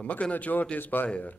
the muckin of Geordie's Byre.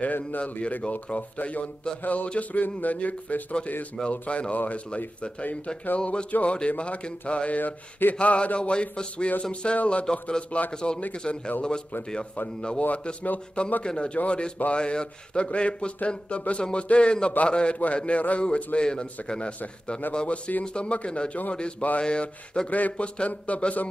In a lyric all croft a yont the hell just rin the yuk fristrot his mel trying all his life the time to kill was Geordie McIntyre. He had a wife as swears himself, a doctor as black as old Nickers in hell. There was plenty of fun a water mill, the muckin a Geordie's byre. The grape was tent, the bosom was dane, the barret had near row its lane, and sick and a there never was seen the muckin of Geordie's byre. The grape was tent, the bosom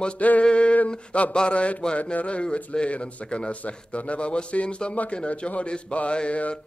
was dane, the barret had near row its lane, and sick and a there never was seen the muckin a Geordie's byre fire.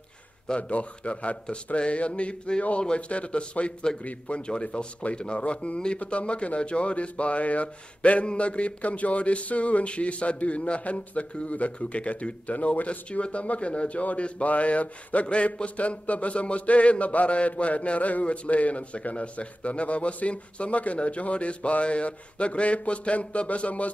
The dochter had to stray and neep, the old wife stead to swipe the greep, when Geordie fell skleight in a rotten neep at the muck in a Geordie's byre. Ben the greep come Geordie Sue, and she said, na hent the coo, the coo kick it out, and oh, it a stew at the muck in a Geordie's byre. The grape was tent, the bosom was dane, the barret wed near out its lane, and sick in a sichter never was seen, so muck in a Geordie's byre. The grape was tent, the bosom was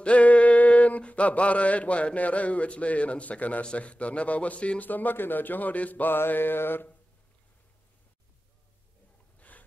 dane, the barret wed near out its lane, and sick in a sichter never was seen, so muck in a Geordie's byre ir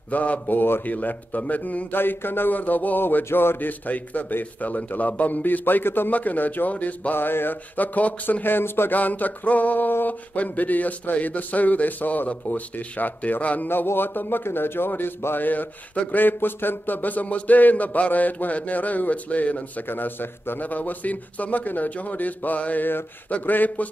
The boar he leapt the midden dyke, and o'er the war with Geordie's take. The base fell into a Bumby's bike at the muckin of Geordie's byre. The cocks and hens began to craw, when Biddy astride the sow they saw the postie shot. They ran a war at the muckin of Geordie's byre. The grape was tent, the bosom was dane, the barret had near out its lane, and sick and a sech there never was seen, so muckin of Geordie's byre. The grape was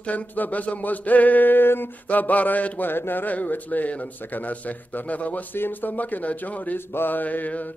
tent, the bosom was dane, the barret had near out its lane, and sick and a sech there never was seen, so mucking a Geordie's byre.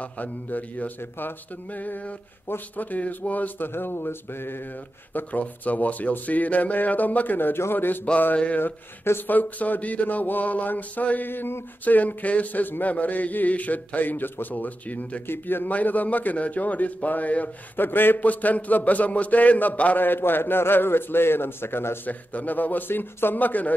A hundred years hae passed and mair, where Strutties was the hill is bare. The crofts a was he'll see nae mair, the muckin a Geordie's byre. His folks are deed in a war lang sign, say in case his memory ye should tine, just whistle this tune to keep ye in mind of the muckin a Geordie's byre. The grape was tent, the bosom was dane, the barret were na row its lane, and sick a sichter never was seen, some muckin a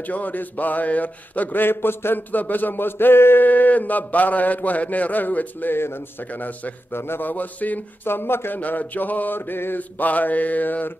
Geordie's byre. The grape was tent, the bosom was dane, the barret were na row its lane, and second sich there never was seen, some mucking a Geordie's byre.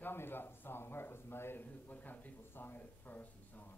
Tell me about the song, where it was made, and who, what kind of people sang it at first, and so on.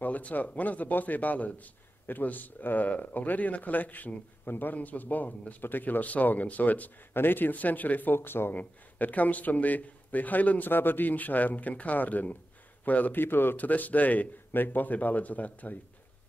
Well, it's a, one of the Bothy ballads. It was uh, already in a collection when Burns was born, this particular song, and so it's an 18th century folk song. It comes from the, the Highlands of Aberdeenshire and Kincardine, where the people to this day make Bothy ballads of that type.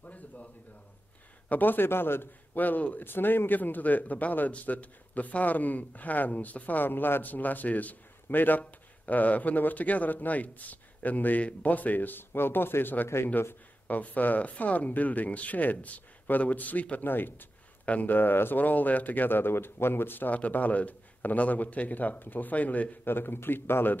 What is a Bothy ballad? A Bothy ballad well, it's the name given to the, the ballads that the farm hands, the farm lads and lassies, made up uh, when they were together at nights in the bothies. Well, bothies are a kind of, of uh, farm buildings, sheds, where they would sleep at night. And uh, as they were all there together, they would, one would start a ballad, and another would take it up until finally they had a complete ballad.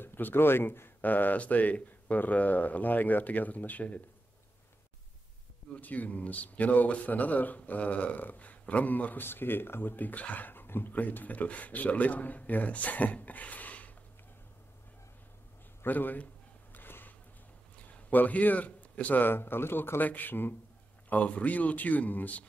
It was growing uh, as they were uh, lying there together in the shade tunes. You know, with another uh, rum or whiskey, I would be grand and great fiddle. Shall it? Yes. right away. Well, here is a, a little collection of real tunes,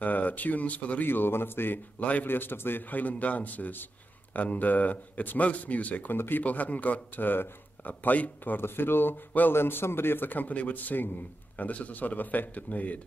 uh, tunes for the reel, one of the liveliest of the Highland dances. And uh, it's mouth music. When the people hadn't got uh, a pipe or the fiddle, well, then somebody of the company would sing. And this is the sort of effect it made.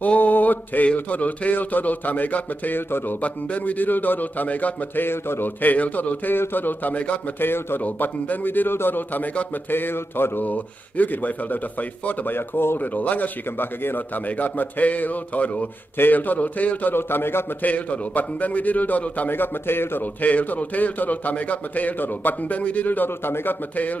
Oh, tail toddle, tail toddle, Tammy got my tail toddle, button then we diddle doddle, Tammy got my tail toddle, tail toddle, tail toddle, Tammy got my tail toddle, button then we diddle doddle, Tammy got my tail toddle. You get wife held out a fight for to buy a cold riddle, long as she come back again, oh Tammy got my tail toddle, tail toddle, tail toddle, Tammy got my tail toddle, button then we diddle doddle, Tammy got my tail toddle, tail toddle, tail toddle, Tammy got my tail toddle, button then we diddle doddle, Tammy got my tail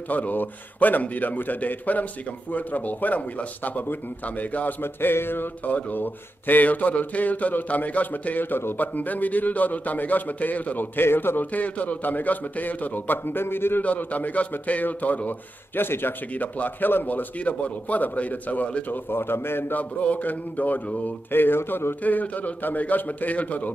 toddle. When I'm did a moot a date, when I'm sick I'm full trouble, when I'm wheel a stop a bootin, Tammy got my tail toddle, tail tail toddle, tail toddle, Tammy gosh, my tail toddle, button then we diddle doddle, Tammy gosh, my tail toddle, tail toddle, tail toddle, Tammy gosh, my tail toddle, button then we diddle doddle, Tammy gosh, my tail toddle. Jesse Jack the plaque, Helen Wallace gee the bottle, quad a braided so a little for to mend a broken doddle, tail toddle, tail toddle, Tammy gosh, my tail toddle,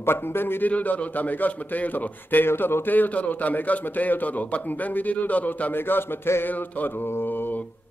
button then we diddle doddle, Tammy gosh, my tail toddle, tail toddle, tail toddle, Tammy gosh, my tail toddle, button then we diddle doddle, Tammy gosh, my tail toddle.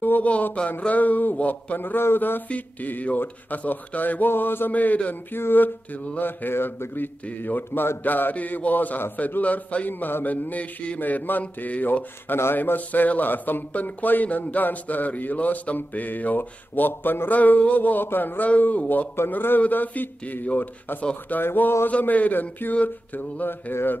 Wop and row, wop and row the feety oat. I thought I was a maiden pure till I heard the greety oat. My daddy was a fiddler fine, my minnie she made manty o. And I must sail a thumpin' quine and dance the reel o stumpy o. Wop and row, wop and row, wop and row the feety oat. I thought I was a maiden pure till I heard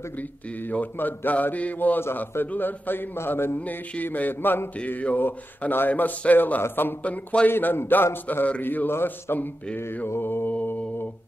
the greety oat. My daddy was a fiddler fine, my minnie she made manty o. And I must sail a thumpin' quine and dance the reel o stumpy o.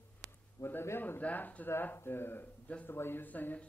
Would they be able to dance to that uh, just the way you sing it?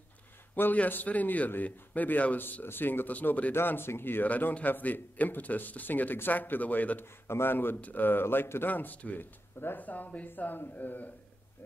Well, yes, very nearly. Maybe I was uh, seeing that there's nobody dancing here. I don't have the impetus to sing it exactly the way that a man would uh, like to dance to it. Would that song be sung uh, uh,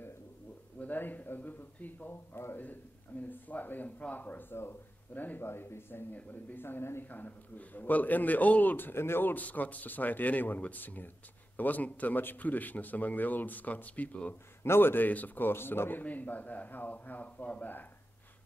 with any a group of people, or is it? I mean, it's slightly improper. So, would anybody be singing it? Would it be sung in any kind of a group? Well, in the old in the old Scots society, anyone would sing it. There wasn't uh, much prudishness among the old Scots people. Nowadays, of course, in What do you mean by that? How how far back?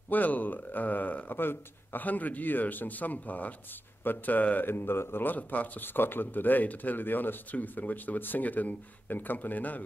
well, uh, about a hundred years in some parts, but uh, in the, the lot of parts of Scotland today, to tell you the honest truth, in which they would sing it in, in company now,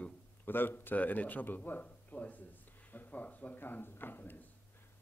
without uh, any what, trouble. What places? What parts? What kinds of companies?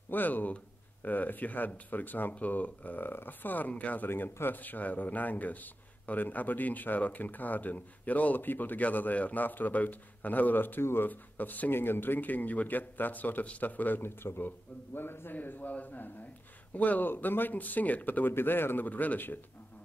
Well, uh, if you had, for example, uh, a farm gathering in Perthshire or in Angus, or in Aberdeenshire or Kincardine, you had all the people together there, and after about an hour or two of, of singing and drinking, you would get that sort of stuff without any trouble. Would women sing it as well as men? Eh? Well, they mightn't sing it, but they would be there and they would relish it. Uh-huh.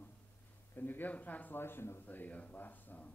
Can you give a translation of the uh, last song?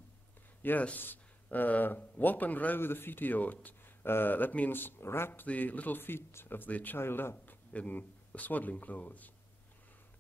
Yes, uh, wop and row the feety oat. Uh, that means wrap the little feet of the child up in the swaddling clothes.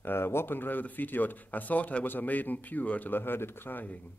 Uh, the feety. I thought I was a maiden pure till I heard it crying.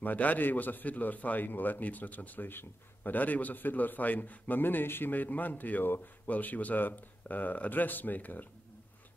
My daddy was a fiddler fine. Well, that needs no translation. My daddy was a fiddler fine. My minnie she made mantio. Well, she was a, uh, a dressmaker.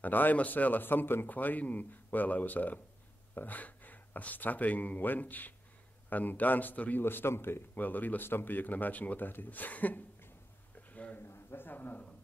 And I mysel a thumpin' quine. Well, I was a, a, a strapping wench and danced the reel of stumpy. Well, the reel of stumpy, you can imagine what that is. Very nice. Let's have another one.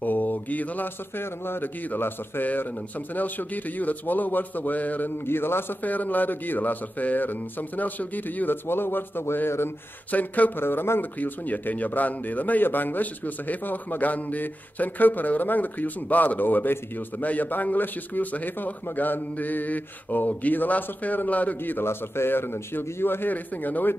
Oh, gie the lass a and lad, oh, gie the lass a fair, and, and something else she'll gie to you that's wallow worth the wearing. Gie the lass a and lad, oh, gie the lass a and something else she'll gie to you that's wallow worth the wearing. Saint Cowper out among the creels when you attain your brandy, the may banglish, you squeals the heifer hoch magandi. Saint Cowper out among the creels and oh, a bethy heels, the may banglish, you squeals the heifer hoch magandi. Oh, gie the lass a and lad, oh, gie the lass a fair, and she'll gie you a hairy thing, I know it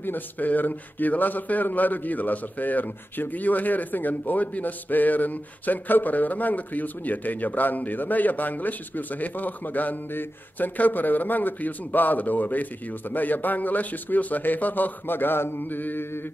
been a sparing. Gie the lass a and lad, oh, gie the lass a and she'll gie you a hairy thing, and oh, it been a oh, sparing. Saint Out among the creels when you attain your brandy, the may banglish, you squeals a heifer hoch magandi. Saint Cowper out among the creels and bar the door a bethy heels, the may banglish, you squeals the heifer hoch magandi.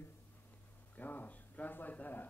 Gosh, translate that.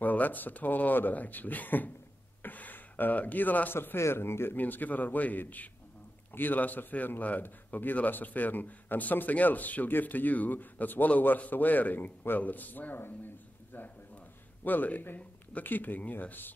Well, that's a tall order, actually. uh, Gie the lass her fairen gi- means give her her wage. Uh-huh. Gie the lass her fairen, lad, or the lass her fairen, and something else she'll give to you that's wallow worth the wearing. Well, it's Wearing means exactly what? well it- the keeping, yes.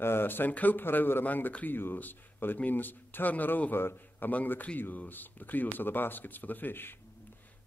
Uh, cope her over among the creels. Well, it means turn her over among the creels. The creels are the baskets for the fish.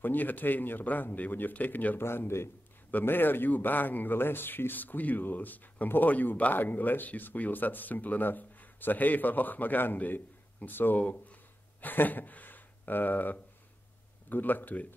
When you attain your brandy, when you've taken your brandy, the more you bang, the less she squeals. The more you bang, the less she squeals. That's simple enough. A hay for hoch magandi. And so, uh, good luck to it.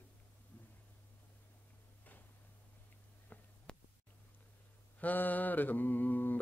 Hare hum bra hari herum hare hi herum hum ri hare hum da herum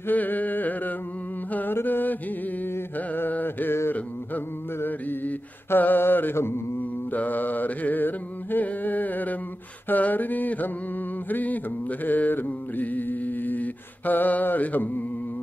herum hare hum hri hum herum ri hare hum ra heri heri hare hum hri hum de hedrum ri Hadri ri dum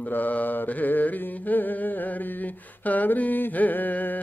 heri hedum Hadri ha he dum hedrum ri Hari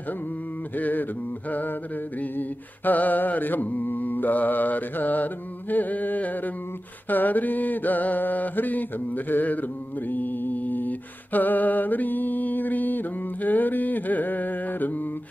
hum da ri dum Hadri hum dri ha de hedrum ri Hadri dri dum heri hedum ha dum hedrum ri Hari hum ra hedrum ri drum ahri, hum, the hedrum,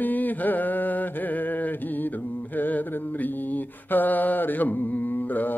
dri. Heider a hitty at a hum dum hadri, heider a hitty at a hum dum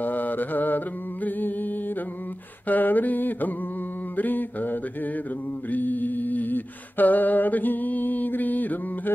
haddy, heider a hitty at a hum dum hadri, heider a hitty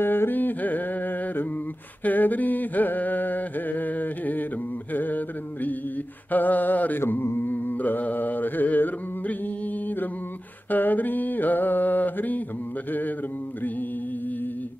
at a hum dum hay, hurry at a heedrum hum dum heider a hurry at a heedrum hum dum hay, hurry at a heedrum hum dum heider a hurry at a heedrum hum dum he, a hitty at hadri, at a hum dum hadri,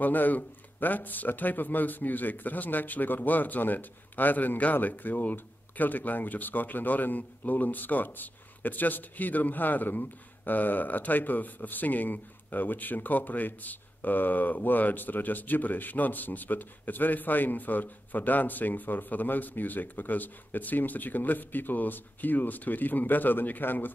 Well, no, that's a type of mouth music that hasn't actually got words on it, either in Gaelic, the old Celtic language of Scotland, or in Lowland Scots. It's just Hedrum Hadrum, uh, a type of, of singing uh, which incorporates uh, words that are just gibberish, nonsense, but it's very fine for, for dancing, for, for the mouth music, because it seems that you can lift people's heels to it even better than you can with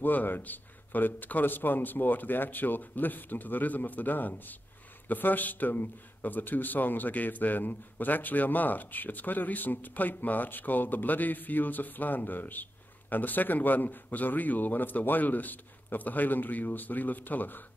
words, for it corresponds more to the actual lift and to the rhythm of the dance. The first um, of the two songs I gave then was actually a march. It's quite a recent pipe march called The Bloody Fields of Flanders. And the second one was a reel, one of the wildest of the Highland reels, the Reel of Tulloch.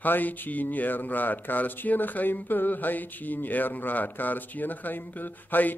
Hai ern rad, caras chien a chaimpel, hai ern rad, caras chien a chaimpel, hai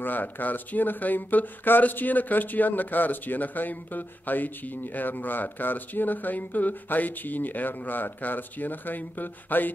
rad, caras chien a chaimpel, caras chien a christian na chien a chaimpel, hai ern rad, caras chien a chaimpel, hai ern rad, caras chien a chaimpel, hai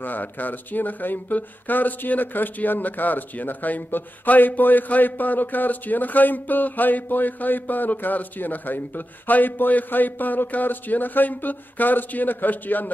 rad, caras chien a chaimpel, caras chien a christian na chien a chaimpel, hai boy hai panel chien a chaimpel, hai boy hai panel chien a chaimpel, hai boy hai panel caras chien a chaimpel, caras chien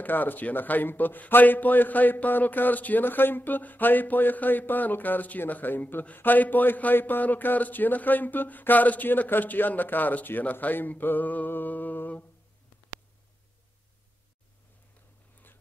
a christian na caras chien a chaimpel, hai boy hai panel caras chien a chaimpel, hai boy hai panel caras chien a chaimpel, hai boy hai panel caras chien a chaimpel, caras chien a christian na caras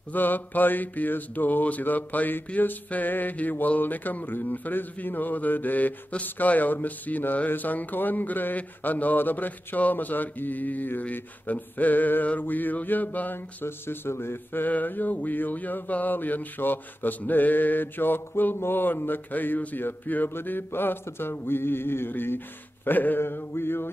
The pipe is dozy, the pipe is fay, he will nick him roon for his vino the day. The sky o'er Messina is and grey, and all the brecht chalmers are eerie. Then fair wheel ye banks of Sicily, fair ye wheel ye valley and shaw. There's nae jock will mourn the kiles, ye pure bloody bastards are weary. Fair wheel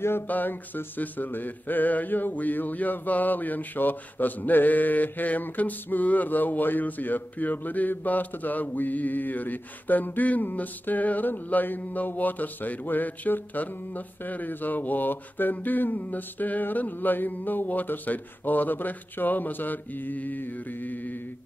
ye banks of Sicily, fair ye wheel ye valley and shaw. There's nae hame can smoor the whiles ye pure bloody bastards are weary. Then doon the stair and line the waterside, wait your turn the ferries a war. Then doon the stair and line the waterside, or the brecht chalmers are eerie.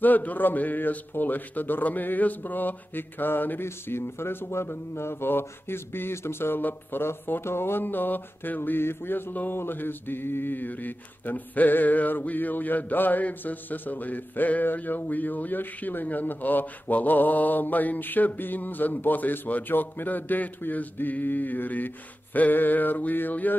The drummy is polished, the drummy is braw, he can't be seen for his weapon awe. He's beast himself up for a photo and all, to leave we his Lola his dearie. Then fair wheel ye dives of Sicily, fair ye wheel ye shilling and haw, while all mine shebeens and bothies were jock me the date we his dearie. Fair wheel ye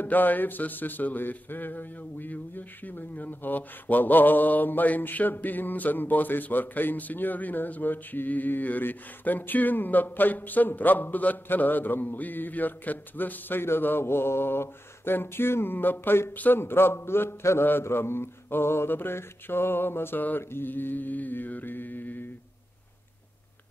dives of Sicily, fair ye wheel ye shilling and haw, while all mine shebeens and bothies were kind signorinas were cheery. Then tune the pipes and drub the tenor drum, leave your kit this side of the war. Then tune the pipes and drub the tenor drum, all the brecht chalmers are eerie.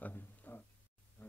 Um, Now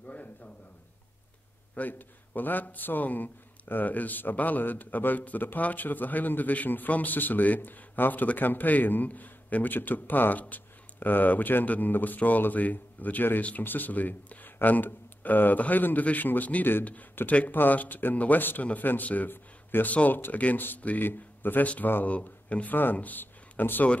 go ahead and tell about it. Right. Well, that song uh, is a ballad about the departure of the Highland Division from Sicily after the campaign in which it took part, uh, which ended in the withdrawal of the, the Jerrys from Sicily. And uh, the Highland Division was needed to take part in the Western offensive, the assault against the, the Westphal in France. And so it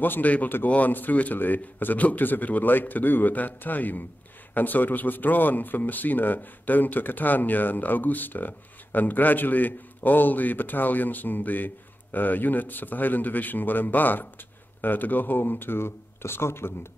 wasn't able to go on through Italy as it looked as if it would like to do at that time. And so it was withdrawn from Messina down to Catania and Augusta. And gradually, all the battalions and the uh, units of the Highland Division were embarked uh, to go home to, to Scotland.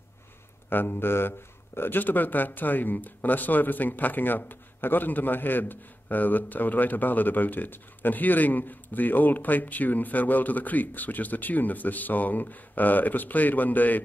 And uh, uh, just about that time, when I saw everything packing up, I got into my head uh, that I would write a ballad about it. And hearing the old pipe tune, Farewell to the Creeks, which is the tune of this song, uh, it was played one day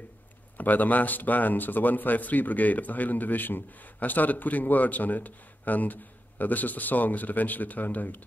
by the massed bands of the 153 Brigade of the Highland Division. I started putting words on it, and uh, this is the song as it eventually turned out.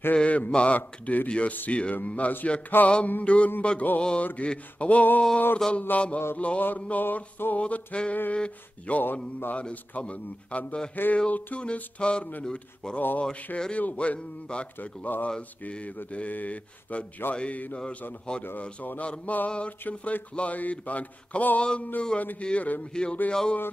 Hey, Mac, did you see him as you come down Bagorgy, awar the lammer lower north o' the Tay? Yon man is coming, and the hail tune is turning out, we're all sure he'll win back to Glasgow the day. The joiners and hodders on our marching frae Clyde bank, come on now and hear him, he'll be our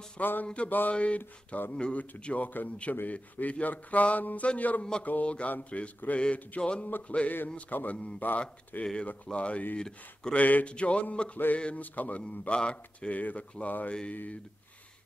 throng to bide. Turn out, Jock and Jimmy, leave your crans and your muckle gantries great. Great John Maclean's coming back to the Clyde. Great John Maclean's coming back to the Clyde.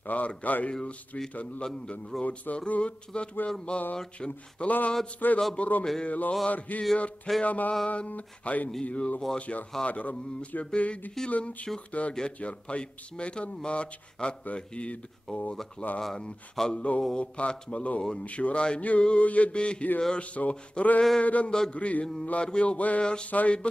Argyle Street and London road's the route that we're marching. The lads frae the Brummel are here to a man. Hi Neil was your hadrums, you big heeling chuchter, get your pipes, mate, and march at the head o' the clan. Hallo, Pat Malone, sure I knew ye'd be here, so the red and the green, lad, we'll wear side by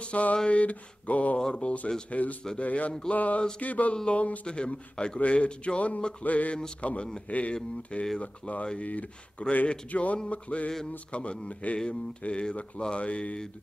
side. Gorbals is his the day, and Glasgow belongs to him. I great John Maclean's coming hame to the Clyde. Great John Maclean's coming hame to the Clyde.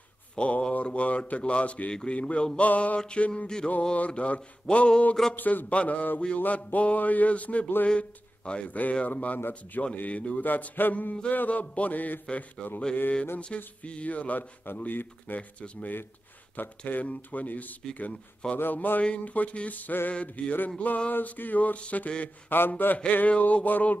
Forward to Glasgow Green we'll march in good order. Walgrups his banner, we'll that boy is niblate. Aye, there, man, that's Johnny, new that's him, there the bonny fechter, Lenin's his fear lad, and Liebknecht's his mate. Tak ten, twenty speaking, for they'll mind what he said here in Glasgow, your city, and the hale world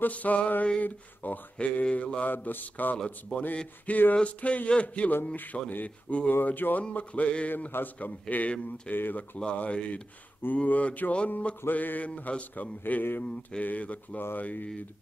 beside. Och, hey, lad, the scarlet's bonny, here's tae ye heelan shonny, oor John Maclean has come hame tae the Clyde. Oor John Maclean has come hame tae the Clyde.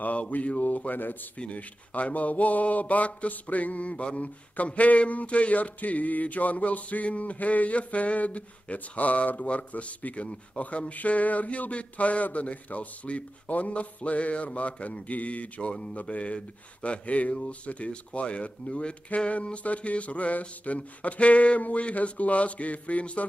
A wheel when it's finished, I'm a war back to Springburn. Come hame to your tea, John will soon hae ye fed. It's hard work the speaking, och I'm sure he'll be tired the nicht. I'll sleep on the flare, Mac and gie John the bed. The hale city's quiet, new it kens that he's resting. At hame we his Glasgow friends, their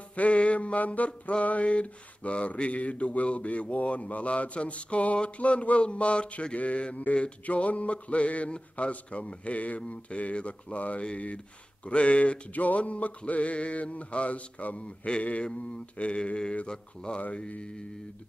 fame and their pride. The reed will be worn, my lads, and Scotland will march again. Great John Maclean has come hame to the Clyde. Great John Maclean has come hame to the Clyde.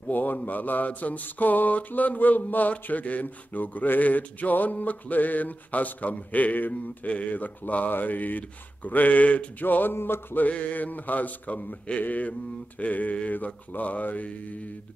One, my lads, and Scotland will march again. No great John Maclean has come hame to the Clyde. Great John Maclean has come hame to the Clyde.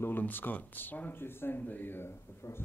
Lowland Scots. Why don't you sing the, uh, the first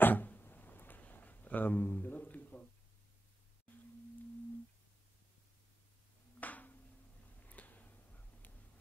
one? Um, You're a little too close.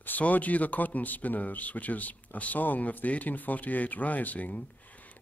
Sawed Ye the Cotton Spinners, which is a song of the 1848 Rising,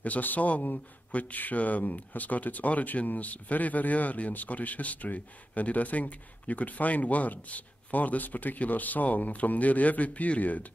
is a song which um, has got its origins very, very early in Scottish history. Indeed, I think you could find words for this particular song from nearly every period.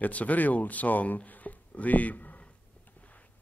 It's a very old song. The,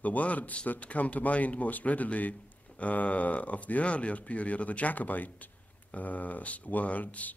the words that come to mind most readily uh, of the earlier period are the Jacobite uh, words,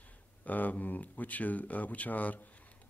um, which, is, uh, which are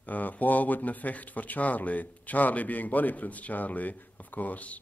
uh, Wha wouldna fecht for Charlie? Charlie being Bonnie Prince Charlie, of course.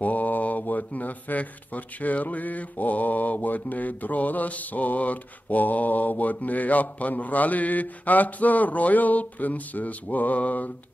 Wouldna fecht for Charlie? Wha wouldna draw the sword? Wha wouldna up and rally at the royal prince's word?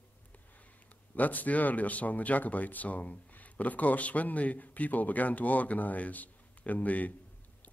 That's the earlier song, the Jacobite song. But of course, when the people began to organize in the,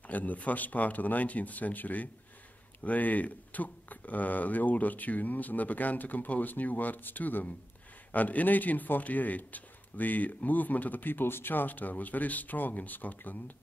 in the first part of the 19th century, they took uh, the older tunes and they began to compose new words to them. And in 1848, the movement of the People's Charter was very strong in Scotland,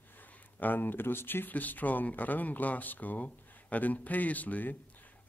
and it was chiefly strong around Glasgow and in Paisley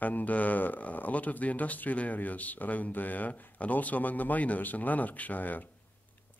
and uh, a lot of the industrial areas around there, and also among the miners in Lanarkshire.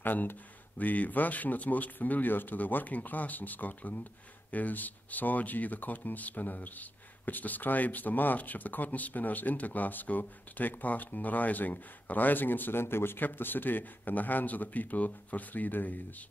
And the version that's most familiar to the working class in Scotland is Ye the Cotton Spinners, which describes the march of the cotton spinners into Glasgow to take part in the rising, a rising incidentally which kept the city in the hands of the people for three days.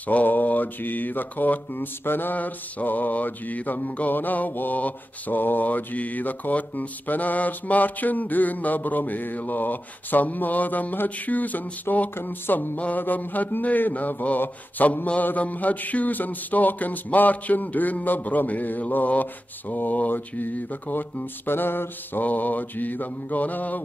Saw ye the cotton spinners, saw ye them gone war, saw ye the cotton spinners marching down the Broomielaw. Some of them had shoes and stockings, some of them had nane of. Some of them had shoes and stockings marching down the Broomielaw. Saw ye the cotton spinners, saw ye them gone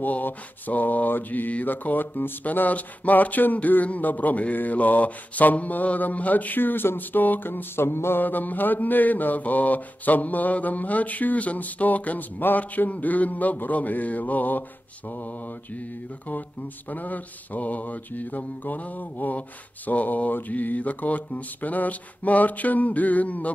war, saw ye the cotton spinners marching down the Broomielaw. Some them had shoes and stockings, some of them had nane of a. Some of them had shoes and stockings marching down the Broomielaw. Saw ye the cotton spinners, saw ye them gone a war, saw ye the cotton spinners marching down the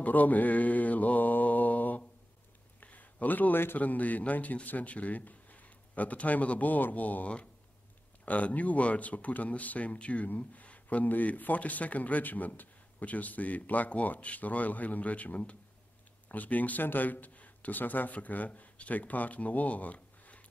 Broomielaw. A little later in the 19th century, at the time of the Boer War, uh, new words were put on this same tune when the 42nd Regiment, which is the Black Watch, the Royal Highland Regiment, was being sent out to South Africa to take part in the war.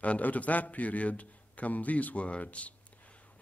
And out of that period come these words.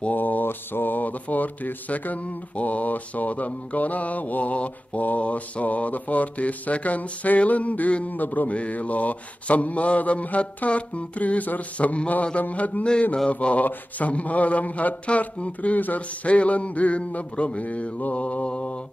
War saw the 42nd, war saw them gone a war, war saw the 42nd sailing down the Broomielaw. Some of them had tartan trousers, some of them had nane of some of them had tartan trousers sailing down the Broomielaw.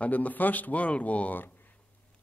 And in the First World War,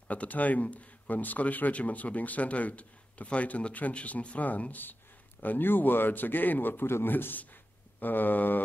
at the time when Scottish regiments were being sent out to fight in the trenches in France, uh, new words again were put in this,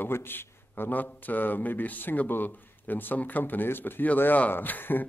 which are not uh, maybe singable in some companies, but here they are.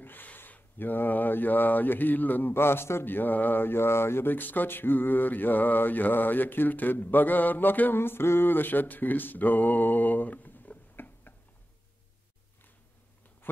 Yeah, yeah, you heeling bastard, yeah, yeah, you big Scotch hoor, yeah, yeah, you kilted bugger, knock him through the chateau's door.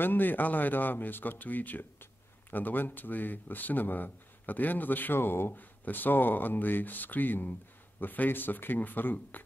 when the Allied armies got to Egypt and they went to the, the cinema, at the end of the show, they saw on the screen the face of King Farouk,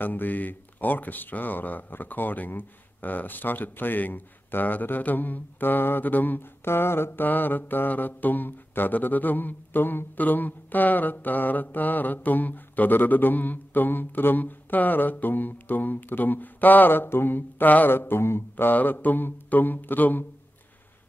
and the orchestra or a, recording uh, started playing da da da dum da da dum da da da da da da dum da da da da dum dum da dum da da da da da da dum da da da da dum dum da dum da da dum dum da dum da da dum da da dum da da dum dum da dum.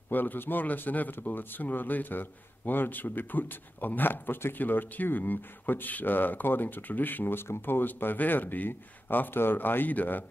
Well, it was more or less inevitable that sooner or later words would be put on that particular tune, which, uh, according to tradition, was composed by Verdi after Aida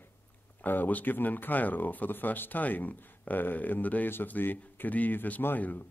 uh, was given in Cairo for the first time uh, in the days of the Khedive Ismail.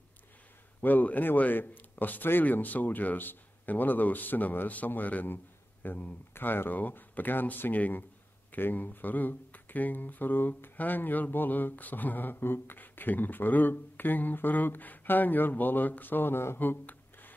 Well, anyway, Australian soldiers in one of those cinemas somewhere in, in Cairo began singing King Farouk, King Farouk, hang your bollocks on a hook. King Farouk, King Farouk, hang your bollocks on a hook.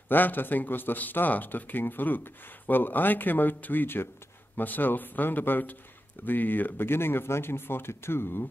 That, I think, was the start of King Farouk. Well, I came out to Egypt myself round about the beginning of 1942,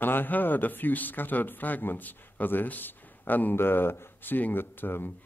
and I heard a few scattered fragments of this, and uh, seeing that um,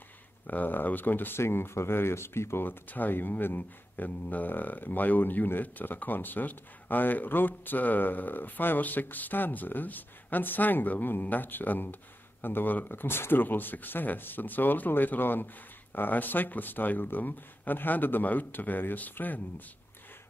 uh, I was going to sing for various people at the time in, in, uh, in my own unit at a concert, I wrote uh, five or six stanzas and sang them, and, and, and they were a considerable success. And so a little later on, I cyclostyled them and handed them out to various friends.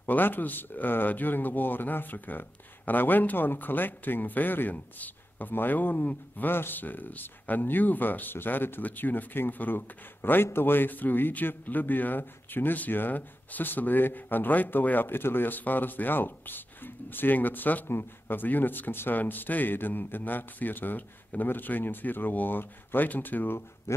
Well, that was uh, during the war in Africa, and I went on collecting variants of my own verses and new verses added to the tune of King Farouk, right the way through Egypt, Libya, Tunisia, Sicily, and right the way up Italy as far as the Alps, seeing that certain of the units concerned stayed in, in that theatre, in the Mediterranean theatre of war, right until the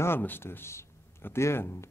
armistice at the end.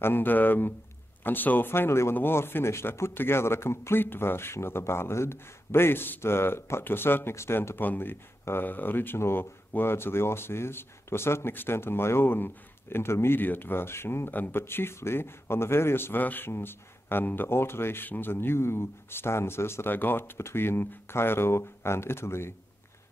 And um, and so finally, when the war finished, I put together a complete version of the ballad based uh, to a certain extent upon the uh, original words of the Aussies, to a certain extent on my own intermediate version, and but chiefly on the various versions and alterations and new stanzas that I got between Cairo and Italy.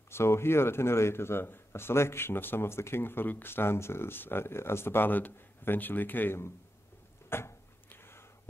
So here, at any rate, is a, a selection of some of the King Farouk stanzas uh, as the ballad eventually came.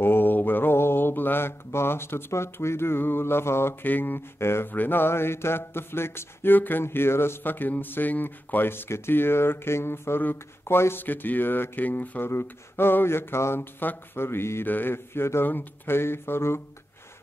Oh, we're all black bastards, but we do love our king. Every night at the flicks, you can hear us fucking sing. Quaisketeer, King Farouk, Quaisketeer, King Farouk. Oh, you can't fuck Farida if you don't pay Farouk.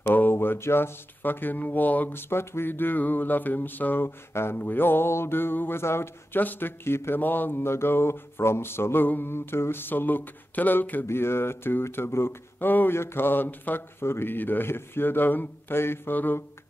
Oh, we're just fucking wogs, but we do love him so, and we all do without just to keep him on the go. From Saloom to Saluk, till El Kabir to Tobruk. Oh, you can't fuck Farida if you don't pay Farouk.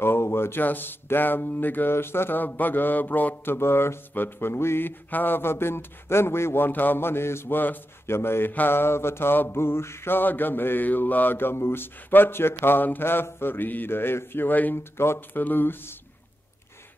Oh, we're just damn niggers that a bugger brought to birth. But when we have a bint, then we want our money's worth. You may have a tarboosh, a gamel, a gamoose, but you can't have Farida if you ain't got Faloose.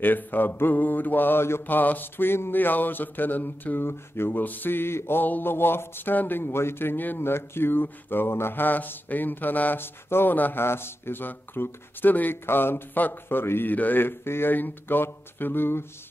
If her boudoir you pass tween the hours of ten and two, you will see all the waft standing waiting in a queue. Though an ass ain't an ass, though an ass is a crook, still he can't fuck Farida if he ain't got Philoos.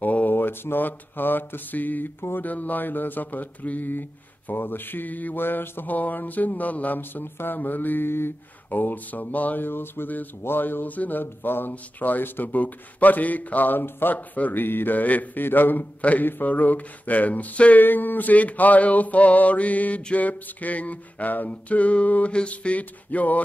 Oh, it's not hard to see poor Delilah's up a tree, for the she wears the horns in the Lampson family. Old Sir Miles with his wiles in advance tries to book, but he can't fuck for Farida if he don't pay for Rook. Then sings Sieg Heil for Egypt's king, and to his feet your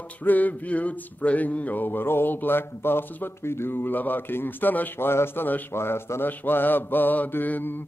tributes bring. Oh, all black bastards, but we do love our king. Schweier, Stana Schweier, Badin.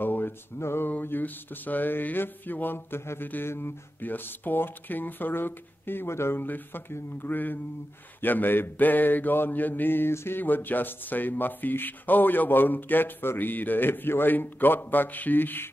Oh, it's no use to say if you want to have it in, be a sport king Farouk, he would only fucking grin. You may beg on your knees, he would just say mafish. Oh, you won't get Farida if you ain't got bakshish.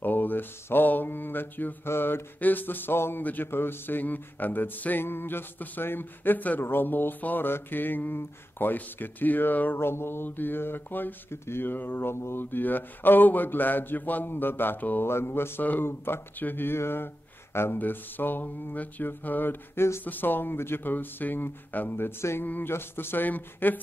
Oh, this song that you've heard is the song the Jippos sing, and they'd sing just the same if they'd rommel for a king. Quaisketeer, rommel dear, quaisketeer, rommel dear. Oh, we're glad you've won the battle, and we're so backed you here. And this song that you've heard is the song the Jippos sing, and they'd sing just the same if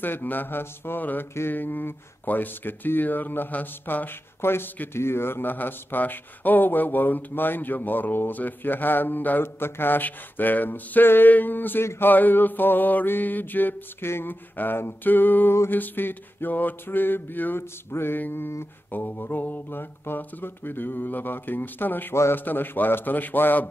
they'd nahas for a king. Quaisketeer nahas pash, quaisketeer nahas pash. Oh, we won't mind your morals if you hand out the cash. Then sing Sieg Heil for Egypt's king, and to his feet your tributes bring. Oh, we're all black bastards, but we do love our king. Schweier, Stana Schweier,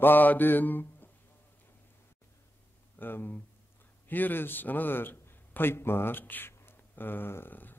Badin. Um, here is another pipe march. Uh,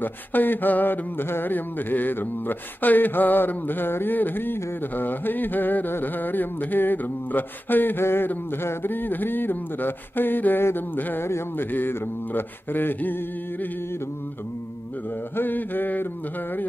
da da hey hadum da hari um the hey dum da hey hadum da hari da hari hey da hey hey da da the hey dum da hey hey dum da hari da hari dum da hey da dum da hari um the hey dum ra re hi re hi dum dum ra hey hey dum da the dum ra re hi re hi dum da da da da da da hum da hey hey dum the hey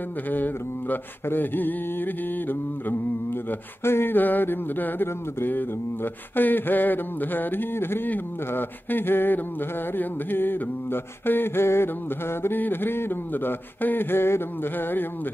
dum da hey dum da hari da hari dum da hey hey dum da hari um the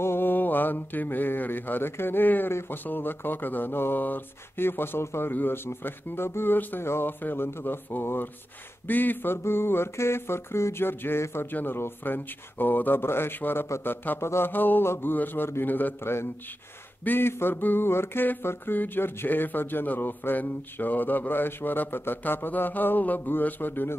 Oh, Auntie Mary had a canary, whistled the cock of the north. He whistled for oors and frechten the boers, they all fell into the force. B for Boer, K for Kruger, J for General French. Oh, the British were up at the top of the hill, the Boers were down in the trench. B for Boer, K for Kruger, J for General French. Oh, the British were up at the top of the hill, the Boers were down in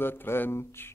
the trench.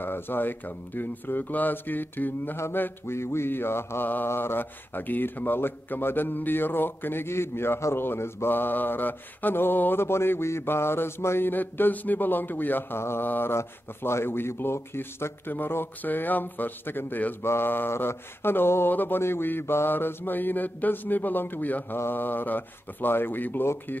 As I come down through Glasgow to ha met wee wee O'Hara. I gied him a lick of my Dundee rock and he gied me a hurl in his bar. I know the bonny wee bar is mine, it doesn't belong to wee O'Hara. The fly wee bloke he stuck to my rock, say I'm for sticking to his bar. I know the bonny wee bar is mine, it doesn't belong to wee O'Hara. The fly wee bloke he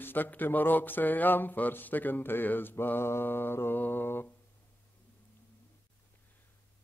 stuck to my rock, say I'm for sticking to his bar.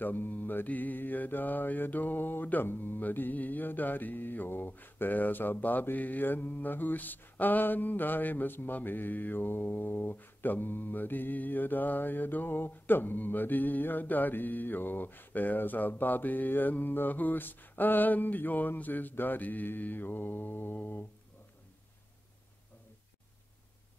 Oh. Dum-a-dee-a die do, dum-a-dee-a daddy o. There's a babby in the house, and I'm his mummy o. Dum-a-dee-a die do, dum-a-dee-a daddy o. There's a babby in the house, and yon's his daddy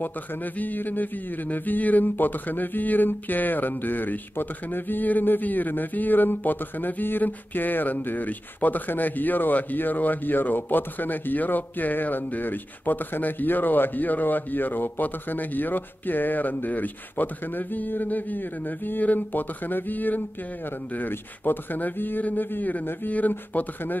Pottige vieren, vieren, vieren, pottige vieren, pieren deurig. Pottige vieren, vieren, vieren, pottige vieren, pieren deurig. Pottige hero hero hero pottige hiero, pieren deurig. Pottige hero hero hero pottige hiero, pieren deurig. Pottige vieren, vieren, vieren, pottige vieren, pieren deurig. Pottige vieren, vieren, vieren, pottige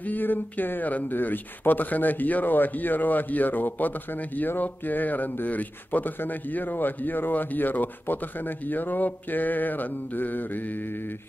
vieren, pieren deurig. Pottige hero hero hero pottige Pierre pieren deurig. Pottigene hero, a hero, a hero, pottigene hero, Pierre en Deurig.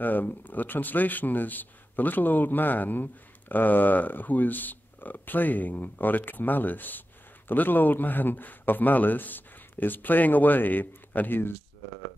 Um, the translation is the little old man uh, who is uh, playing, or it malice. The little old man of malice is playing away, and he's. Uh,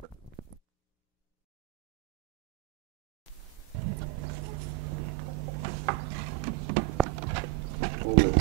Hold it.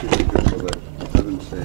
Give it a good for that. I wouldn't say.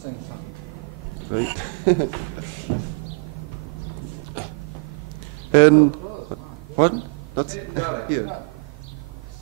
Sing something. right. and what? That's Say it in Gaelic. here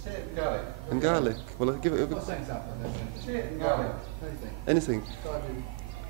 Say it in Gaelic. in Gaelic. Well, give it We'll sing something. Say it in Gaelic. Anything. anything. So I do-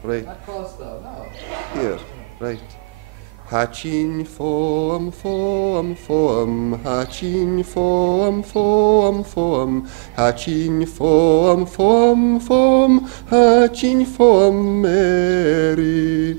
Right Not close though, no. here. Right. Hachin foam foam foam Hachin foam foam foam Hachin foam foam foam Hachin foam Mary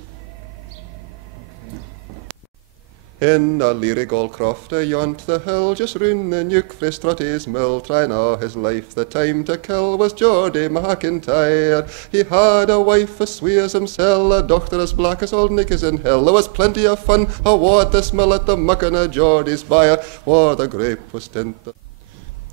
In a lyric all croft a yont the hill just run yuk fristrot his mill trying all ah, his life the time to kill was Geordie McIntyre he had a wife as sweet as himself a doctor as black as old Nick is in hell there was plenty of fun a what the smell at the muck and a Geordie's byre war the grape was tint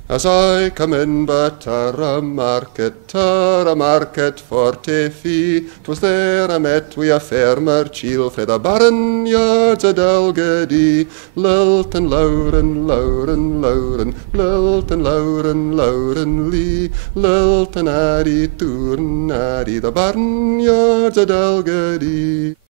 as I come in but Turra market, Turra market for Tiffy, 'twas there I met wi' a farmer chiel frae the barren yards o Delgaty. Lilt and Lauren, Lauren, Lauren, Lilt and Lauren, Lauren Lee, and Addy, Turin, Addy, the barren yards o Delgaty.